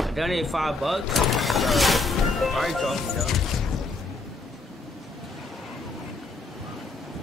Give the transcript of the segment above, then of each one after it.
I donated five bucks. Are you trolling me, dog?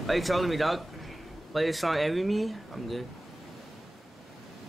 Are you trolling me, dog? Play this song, every Me? I'm good.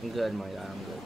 I'm good, my guy, I'm good.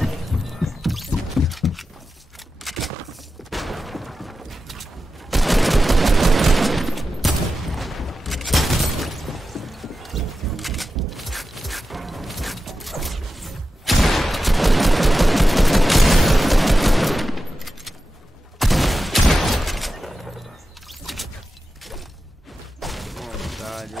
Oh my god, dude.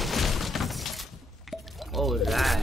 What was that?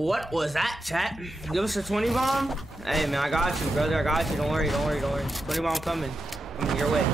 What was that, chat? Give us a 20 bomb? Hey, man, I got you, brother. I got you. Don't worry, don't worry, don't worry. 20 bomb coming. Coming your way.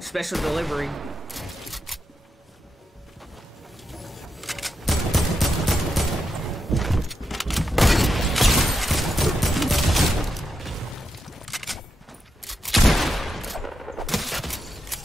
Special delivery.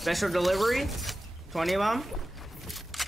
Special delivery. 20 bomb.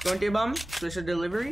20 bomb. Special delivery.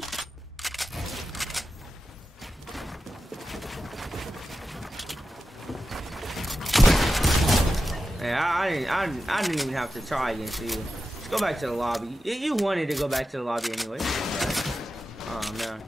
I, didn't. I, I didn't even have to try against you. Go back to the lobby. You, wanted to go back to the lobby anyway. Oh man.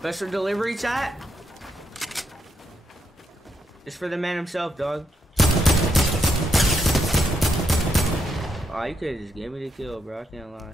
Special delivery chat. Just for the man himself, dog. Oh, you could have just gave me the kill, bro. I can't lie.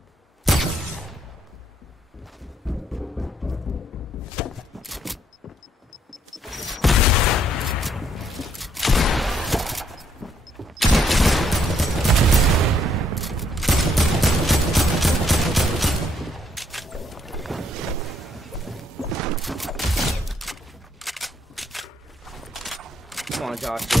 Come on, Joshua.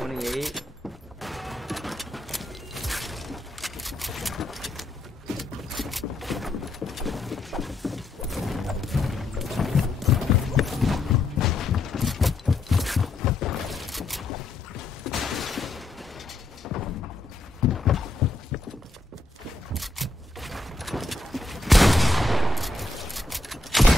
28.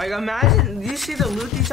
Like, imagine, you see the loot these?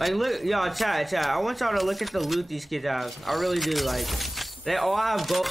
Like, look, y'all, chat, chat. I want y'all to look at the loot these kids have. I really do. Like, they all have gold.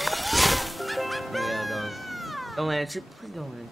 Yeah, dog. Don't answer. Please don't.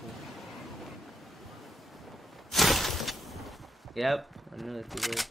Yep, I would. What are you doing?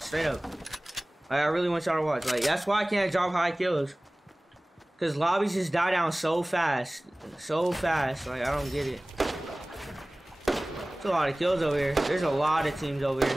Straight up. Like, I really want y'all to watch. Like, that's why I can't drop high kills. Cause lobbies just die down so fast. So fast. Like, I don't get it. There's a lot of kills over here. There's a lot of teams over here.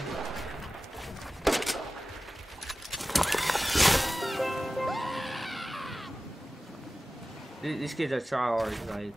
These kids are tryhards, like.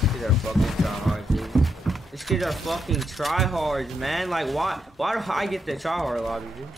These kids are fucking tryhards, dude. These kids are fucking tryhards, man. Like, why? Why do I get the tryhard lobby, dude?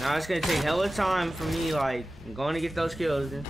Now it's gonna take hella time for me, like, going to get those kills, dude.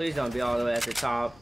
Please don't be all the way at the top.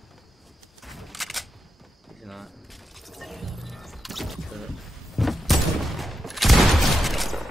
He's not.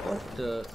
What the?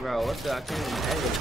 Bro, what the? I can't even edit,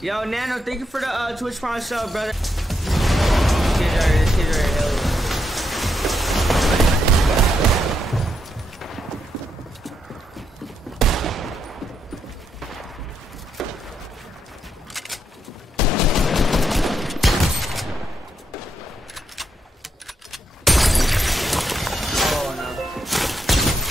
dude. Yo, Nano, thank you for the uh, Twitch Prime sub, brother.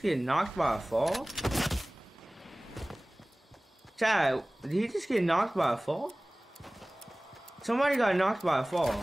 Just get knocked by a fall? Chad, did he just get knocked by a fall? Somebody got knocked by a fall.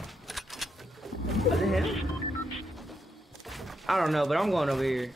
Was it him? I don't know, but I'm going over here.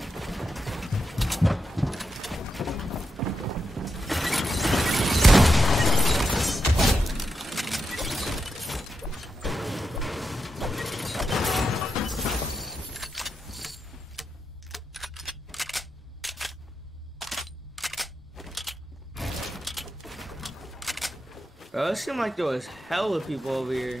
Bro, it seemed like there was hell hella people over here.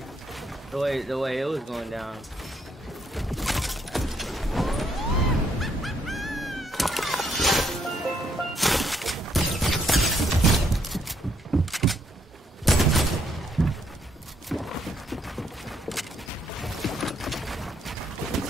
The way the way it was going down.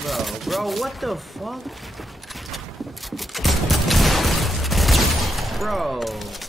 Bro, bro, what the fuck? Bro.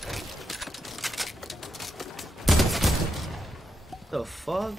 The fuck?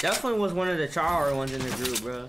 Definitely was one of the Char ones in the group, bro.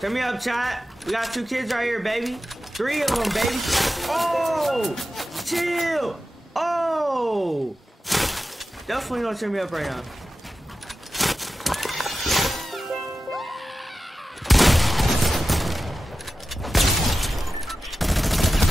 Turn me up, chat. We got two kids right here, baby. Three of them, baby. Oh! Chill! Oh! Definitely don't turn me up right now.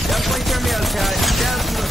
Definitely turn me up, chat. Definitely.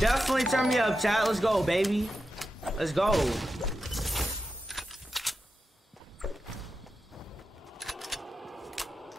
Definitely turn me up, chat. Let's go, baby. Let's go.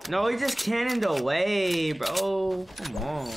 No, he just cannoned away, bro. Come on.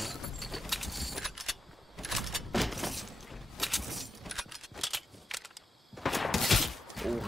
Ooh.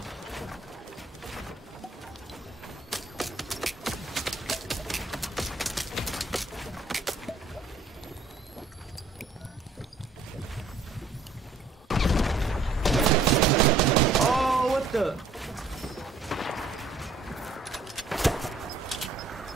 Oh, what the?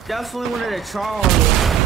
Definitely one of the Charles.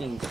15.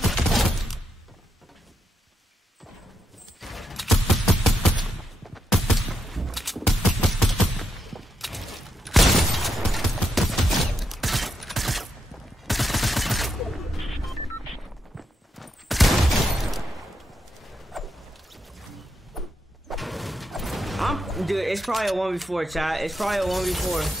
I'm, it's probably a 1v4 chat. It's probably a 1v4.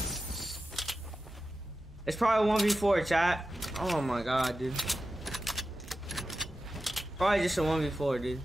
It's probably a 1v4 chat. Oh my god, dude. Probably just a 1v4, dude.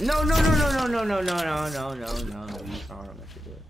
No, no, no, no, no, no, no, no, no, no, no, no. You can't meant to do it.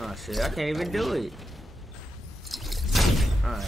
Oh shit, I can't even do it. Alright.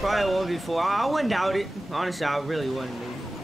Probably a 1v4. I, I wouldn't doubt it. Honestly, I really wouldn't, dude.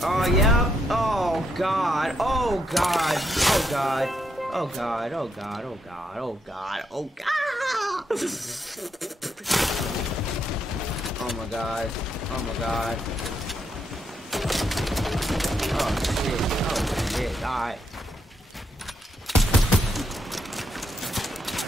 Oh, yeah. Oh, God. Oh, God. Oh, God. Oh, God. Oh, God. Oh, God. Oh, God. Oh, God. oh, my God. Oh, my God. Oh, shit. Oh, shit. All right.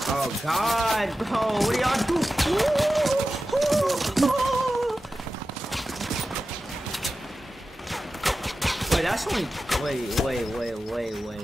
Oh, God. Bro, what are y'all ooh, ooh. Wait, that's only. Wait, wait, wait, wait, wait.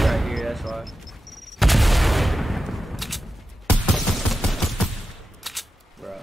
Right here, that's why. Bro.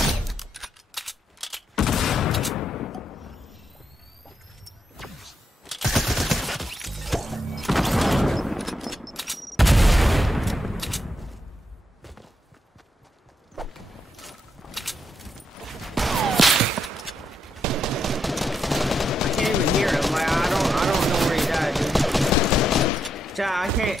I can't even hear him. Like I don't, I don't know where he's at, dude. Chat, I can't.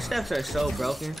Footsteps are so broken.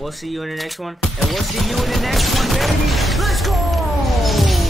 We'll see you in the next one, and we'll see you in the next one, baby. Let's go!